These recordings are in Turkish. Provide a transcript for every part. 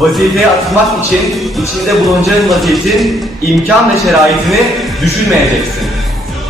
vazifeye atılmak için içinde bulunacağın vaziyetin imkan ve şeraitini düşünmeyeceksin.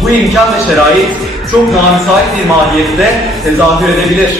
Bu imkan ve şerait çok namüsait bir mahiyette tezahür edebilir.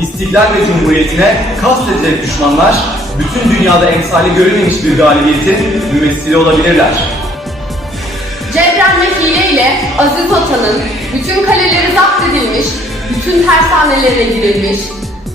İstiklal ve cumhuriyetine kast edilecek düşmanlar bütün dünyada emsali görülmemiş bir galibiyetin mümessili olabilirler. Cebren ve hileyle aziz vatanın bütün kaleleri zapt edilmiş, bütün tersanelere girilmiş,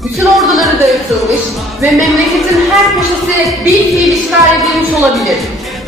bütün orduları dağıtılmış ve memleketin her köşesi bir fiil işgal edilmiş olabilir.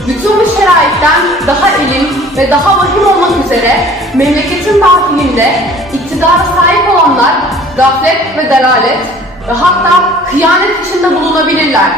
Bütün bu şeraitten daha elim ve daha vahim olmak üzere memleketin dahilinde iktidara sahip olanlar gaflet ve delalet ve hatta kıyamet içinde bulunabilirler.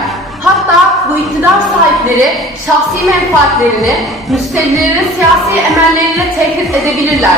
Hatta bu iktidar sahipleri şahsi menfaatlerini müstevlilerin siyasi emellerine tehdit edebilirler.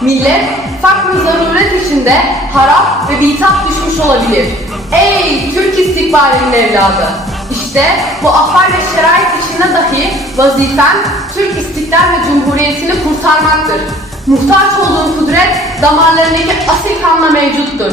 Millet fakr zaruret içinde harap ve bitap düşmüş olabilir. Ey Türk istikbalinin evladı! İşte bu afar ve şerait içinde dahi vazifen Türk istiklal ve cumhuriyetini kurtarmaktır. Muhtaç olduğun kudret damarlarındaki asil kanla mevcuttur.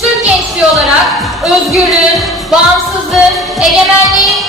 Türk gençliği olarak özgürlüğün, bağımsızlığın, egemenliğin,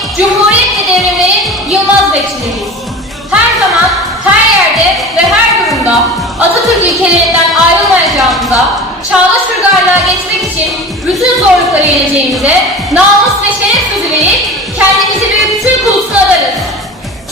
Atatürk ilkelerinden ayrılmayacağımıza, çağdaş uygarlığa geçmek için bütün zorlukları yeneceğimize namus ve şeref sözü verip kendimizi büyük Türk ulusuna adarız.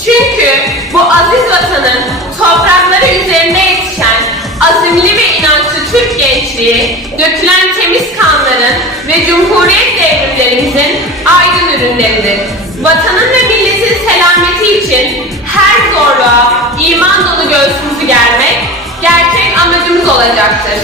Çünkü bu aziz vatanın toprakları üzerine yetişen azimli ve inançlı Türk gençliği, dökülen temiz kanların ve cumhuriyet devrimlerimizin aydın ürünleridir. Vatanın ve milletin selameti için her zorluğa iman dolu göğsümüzü germek gerçek amacımız olacaktır.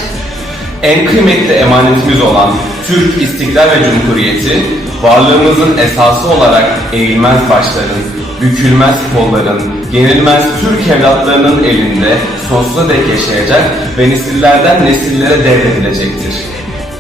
En kıymetli emanetimiz olan Türk İstiklal ve Cumhuriyeti, varlığımızın esası olarak eğilmez başların, bükülmez kolların, yenilmez Türk evlatlarının elinde sonsuza dek yaşayacak ve nesillerden nesillere devredilecektir.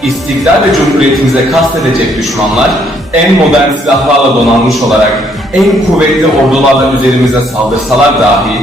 İstiklal ve Cumhuriyetimize kastedecek düşmanlar, en modern silahlarla donanmış olarak en kuvvetli ordularla üzerimize saldırsalar dahi,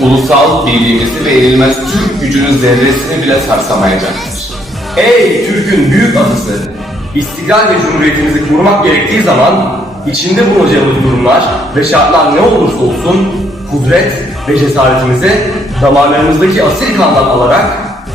ulusal birliğimizi ve yenilmez Türk gücünün zerresini bile sarsamayacaktır. Ey Türk'ün büyük atısı! İstiklal ve cumhuriyetimizi korumak gerektiği zaman içinde bulunacağımız durumlar ve şartlar ne olursa olsun kudret ve cesaretimizi damarlarımızdaki asil kandan alarak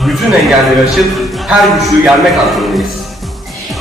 bütün engelleri aşıp her güçlüğü yenmek hakkındayız.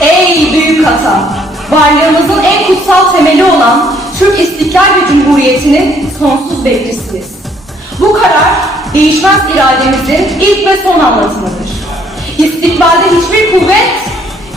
Ey büyük ata! Varlığımızın en kutsal temeli olan Türk İstiklal ve Cumhuriyeti'nin sonsuz bekçisiniz. Bu karar değişmez irademizin ilk ve son anlatımıdır. İstikbalde hiçbir kuvvet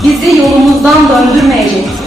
bizi yolumuzdan döndürmeyecektir.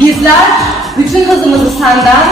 Bizler bütün hızımızı senden,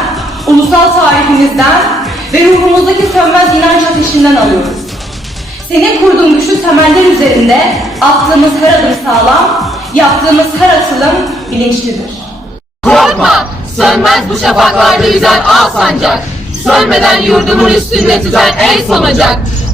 ulusal tarihimizden ve ruhumuzdaki sönmez inanç ateşinden alıyoruz. Senin kurduğun güçlü temeller üzerinde attığımız her adım sağlam, yaptığımız her atılım bilinçlidir. Korkma, sönmez bu şafaklarda yüzen al sancak. Sönmeden yurdumun üstünde tüten en son.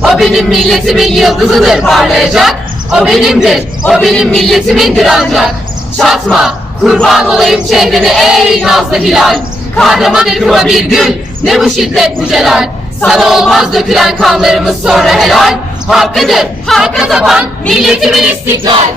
O benim milletimin yıldızıdır parlayacak. O benimdir, o benim milletimindir ancak. Çatma, kurban olayım çehreni ey nazlı hilal. Kahraman ırkıma bir gül, ne bu şiddet bu celal. Sana olmaz dökülen kanlarımız sonra helal. Hakkıdır, hakka tapan milletimin istiklal.